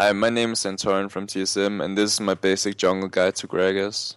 Hi, my name is Santorin from TSM, and this is my basic jungle guide to Gragas.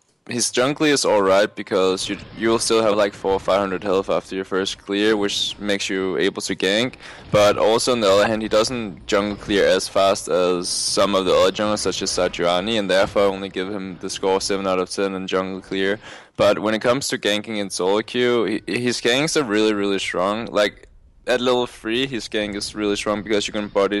His jungle is alright because you you'll still have like 4 or 500 health after your first clear, which makes you able to gank. But also on the other hand, he doesn't jungle clear as fast as some of the other junglers such as Sejuani, and therefore I only give him the score 7 out of 10 in jungle clear. But when it comes to ganking in solo queue, his ganks are really really strong. Like at level 3, his gank is really strong because you can body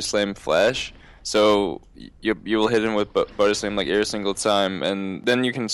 slam flash so you you will hit him with body slam like every single time, and then you can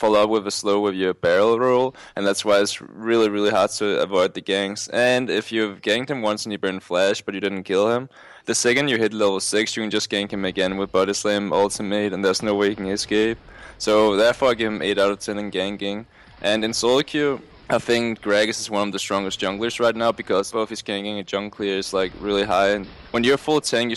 follow up with a slow with your barrel roll, and that's why it's really really hard to avoid the ganks. And if you've ganked him once and you burn flash, but you didn't kill him, the second you hit level six, you can just gank him again with body slam ultimate, and there's no way you can escape. So therefore, I give him eight out of ten in ganking. And in solo queue, I think Gragas is one of the strongest junglers right now because both his ganking and jungle clear is like really high. And when you're full tank, you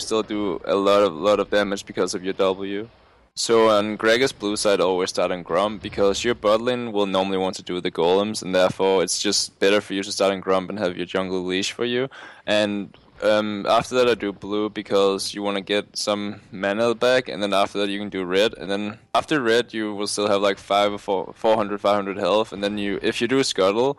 still do a lot of lot of damage because of your W. So on Gragas blue side, always start on Gromp because your bot lane will normally want to do the golems, and therefore it's just better for you to start on Gromp and have your jungle leash for you. And um, after that, I do blue because you want to get some mana back, and then after that, you can do red. And then after red, you will still have like five or four, 400, 500 health. And then you, if you do scuttle,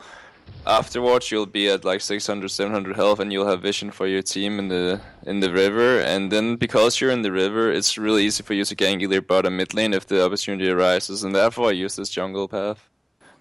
afterwards you'll be at like 600, 700 health, and you'll have vision for your team in the in the river. And then because you're in the river, it's really easy for you to gank either bottom mid lane if the opportunity arises. And therefore, I use this jungle path.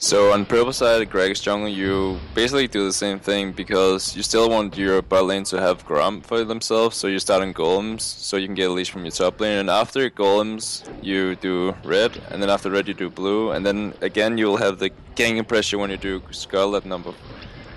So on purple side, Gragas jungle, you. Basically do the same thing because you still want your bot lane to have Gromp for themselves, so you start on golems, so you can get a leash from your top lane, and after golems, you do red, and then after red you do blue, and then again you'll have the ganking pressure when you do Scarlet number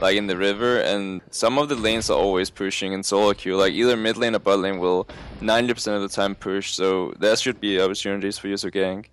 like in the river, and some of the lanes are always pushing in solo queue. Like either mid lane or bot lane will 90% of the time push, so there should be opportunities for you to gank.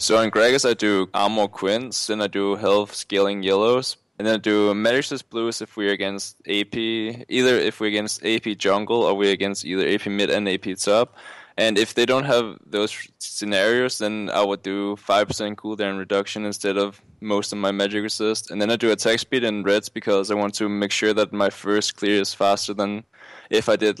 So in Gragas, I do armor quints, then I do health scaling yellows, and then I do Magic's blues if we're against AP, either if we're against AP jungle or we're against either AP mid and AP top. And if they don't have those scenarios, then I would do 5% cooldown reduction instead of most of my magic resist. And then I do attack speed in reds because I want to make sure that my first clear is faster than if I did,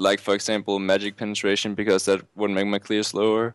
like, for example, magic penetration because that would make my clear slower.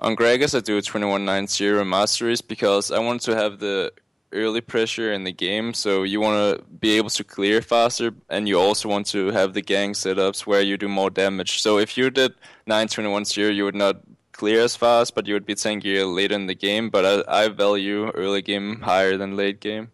On Gragas, I do 2190 masteries because I want to have the early pressure in the game. So you want to be able to clear faster, and you also want to have the gank setups where you do more damage. So if you did 921 you would not clear as fast, but you would be tankier later in the game. But I, I value early game higher than late game.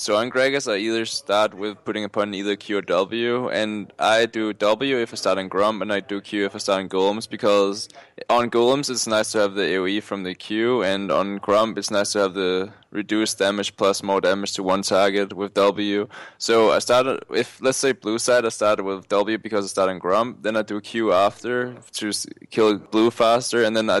So on Gragas, I either start with putting upon either Q or W, and I do W if I start on Gromp, and I do Q if I start on Golems, because on Golems it's nice to have the AoE from the Q, and on Gromp it's nice to have the reduced damage plus more damage to one target with W. So I started, if let's say blue side, I started with W because I start on Gromp, then I do Q after to kill blue faster, and then I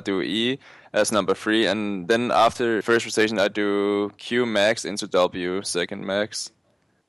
do E as number three. And then after first rotation, I do Q max into W second max.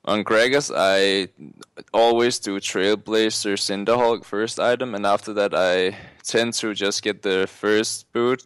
On Gragas, I always do Trailblazer Cinderhulk first item, and after that, I tend to just get the first boot.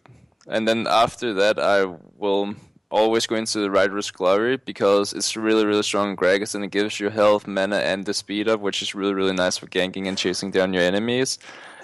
And then after that, I will always go into the Righteous Glory because it's really, really strong Gragas and it gives you health, mana, and the speed up, which is really, really nice for ganking and chasing down your enemies.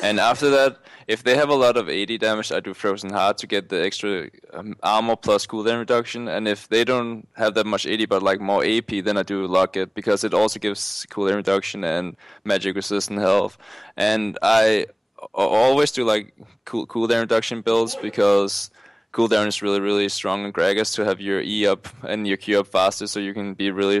And after that, if they have a lot of AD damage, I do Frozen Heart to get the extra um, armor plus cooldown reduction. And if they don't have that much AD but like more AP, then I do Locket because it also gives cooldown reduction and magic resistant health. And I always do like cool cooldown reduction builds because cooldown is really really strong in Gragas to have your E up and your Q up faster, so you can be really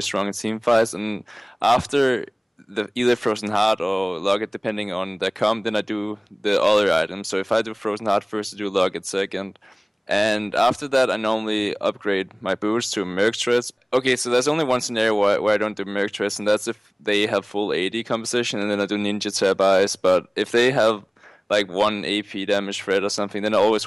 strong in team fights. And after the either frozen heart or locket depending on the comp then i do the other items so if i do frozen heart first i do locket second. And after that i normally upgrade my boots to merc treads okay so there's only one scenario where, where i don't do merc treads and that's if they have full AD composition and then i do ninja tabis but if they have like one ap damage threat or something then i always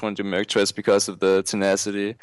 want to do merc treads because of the tenacity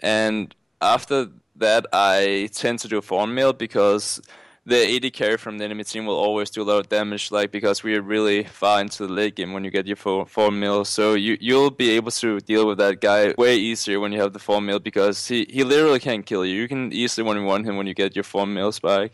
and after that i tend to do Thornmail because the AD carry from the enemy team will always do a lot of damage, like because we are really far into the late game when you get your four, Thornmail. So you you'll be able to deal with that guy way easier when you have the Thornmail because he, he literally can't kill you. You can easily one one him when you get your Thornmail spike.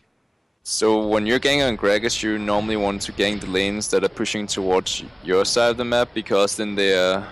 So when you're ganking on Gragas, you normally want to gank the lanes that are pushing towards your side of the map because then they are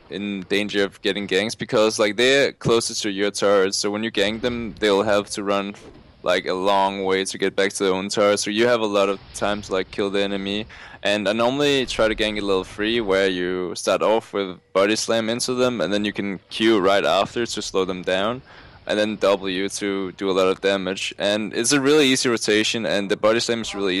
in danger of getting ganks because like they're closer to your turrets. So when you gank them, they'll have to run like a long way to get back to their own turret. So you have a lot of time to like kill the enemy. And I normally try to gank a little free where you start off with body slam into them and then you can Q right after to slow them down and then W to do a lot of damage. And it's a really easy rotation, and the body slam is really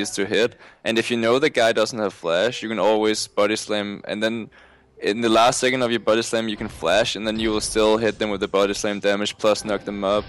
easy to hit. And if you know the guy doesn't have flash, you can always body slam, and then in the last second of your body slam, you can flash, and then you will still hit them with the body slam damage plus knock them up.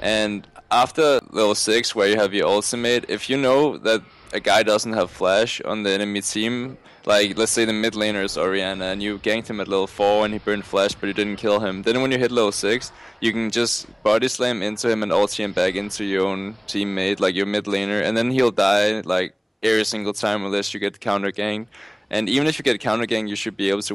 And after level 6, where you have your ultimate, if you know that a guy doesn't have flash on the enemy team, like let's say the mid laner is Orianna and you ganked him at level 4 and he burned flash but you didn't kill him, then when you hit level 6, you can just body slam into him and ulti him back into your own teammate, like your mid laner, and then he'll die like every single time unless you get counter ganked. And even if you get counter ganked, you should be able to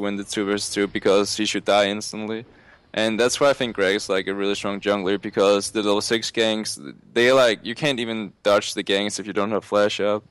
win the 2 vs 2 because he should die instantly. And that's why I think Greg is like a really strong jungler because the level 6 ganks, they like, you can't even dodge the ganks if you don't have flash up.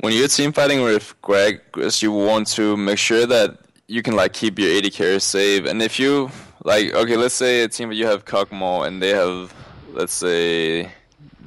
When you're team fighting with Greg, you want to make sure that you can like keep your AD carry safe. And if you like, okay, let's say a team that you have Kog'Maw and they have, let's say,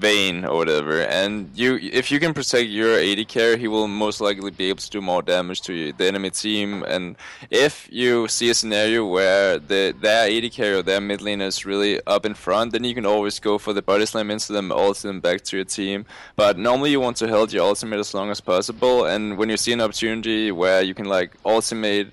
Vayne or whatever, and you if you can protect your AD carry, he will most likely be able to do more damage to the enemy team. And if you see a scenario where the their AD carry or their mid lane is really up in front, then you can always go for the body slam into them, ult them back to your team. But normally you want to hold your ultimate as long as possible. And when you see an opportunity where you can like ultimate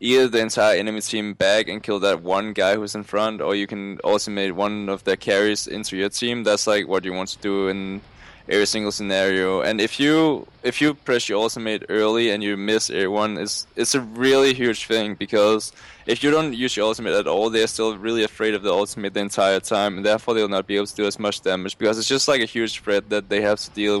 either the entire enemy team back and kill that one guy who's in front, or you can ultimate one of their carries into your team. That's like what you want to do in every single scenario. And if you if you press your ultimate early and you miss everyone, it's it's a really huge thing because if you don't use your ultimate at all, they're still really afraid of the ultimate the entire time, and therefore they'll not be able to do as much damage because it's just like a huge threat that they have to deal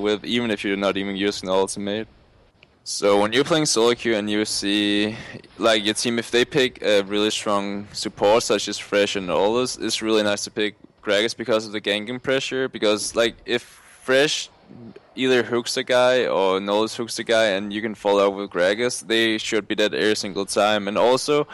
with, even if you're not even using the ultimate. So when you're playing solo queue and you see like your team, if they pick a really strong support such as Thresh and Olus, it's really nice to pick Gragas because of the ganking pressure. Because like if Thresh either hooks the guy or Knowles hooks the guy and you can follow up with Gragas, they should be dead every single time. And also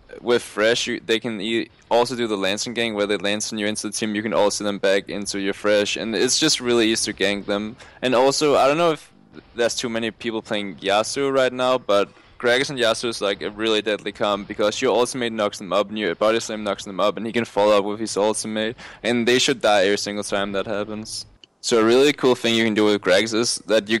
with Thresh, you, they can e- also do the Lancing gank where they lance you into the team. You can also them back into your Thresh, and it's just really easy to gank them. And also, I don't know if there's too many people playing Yasuo right now, but Gragas and Yasuo is like a really deadly comp because your ultimate knocks them up and your body slam knocks them up and he can follow up with his ultimate and they should die every single time that happens. So a really cool thing you can do with Gragas is that you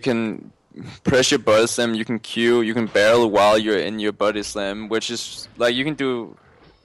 can press your body slam, you can Q, you can barrel while you're in your body slam, which is like you can do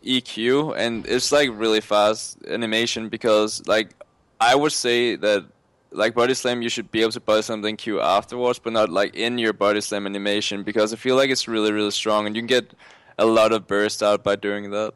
EQ and it's like really fast animation because like I would say that like body slam, you should be able to body slam then Q afterwards, but not like in your body slam animation because I feel like it's really really strong and you can get a lot of burst out by doing that.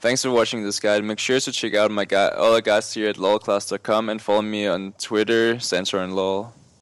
Thanks for watching this guide. Make sure to check out my guy, all the guys here at lolclass.com and follow me on Twitter, Centaur and LOL.